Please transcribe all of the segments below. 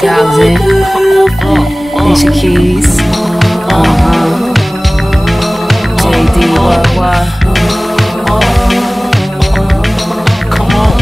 2000. Alicia Keys. Uh huh. JD Worldwide. Come on.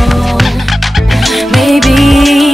Maybe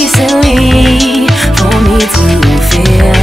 silly for me to feel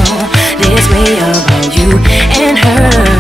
this way about you and her.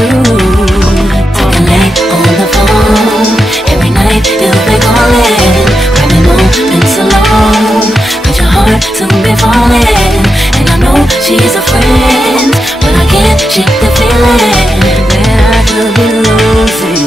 Just a lay on the phone Every night you'll be calling I've alone But your heart's a bit falling. And I know she is a friend But I can't shake the feeling. That I feel losing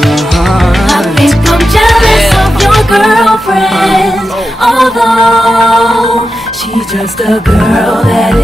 Please come jealous of your girlfriend. Although she trusts the girl that is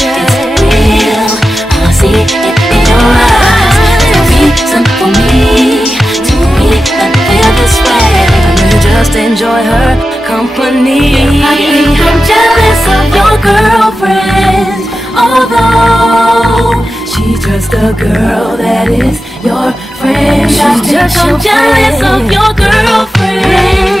enjoy her company. I think I'm jealous of your girlfriend Although She's just a girl that is your friend. I She's think just I'm jealous friend. of your girlfriend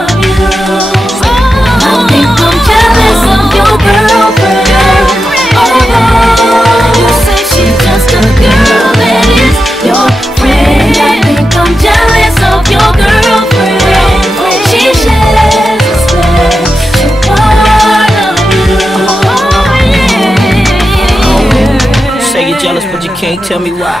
say you're jealous, but you can't tell me why.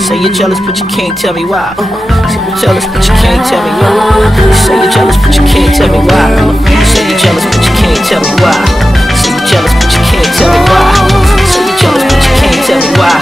Say you're jealous, but you can't tell me why. Say you're jealous, but you can't tell me why. Say you're jealous, but you can't tell me why. Say you're jealous, but you can't tell me why. Say you're jealous, but you can't tell me why. Say you're jealous, but you can't tell me why.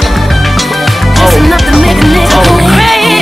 It's enough to make a nigga go crazy.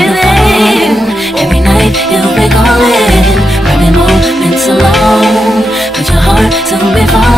Every night you'll be calling Grabbing moments alone But your heart soon be falling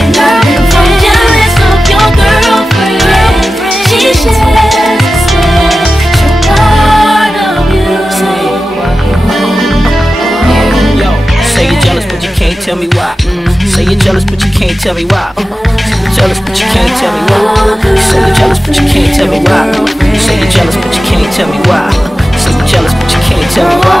tell me why. Mm. Say you're jealous, but you can't tell me why. Say you're jealous, but you can't tell me why. Say you're jealous, but you can't tell me why. Say you're jealous, but you can't tell me why. Say you're jealous, but you can't tell me why.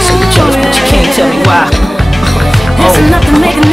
Say you're jealous, but you can't tell me why. It's enough to make a nigga go Oh.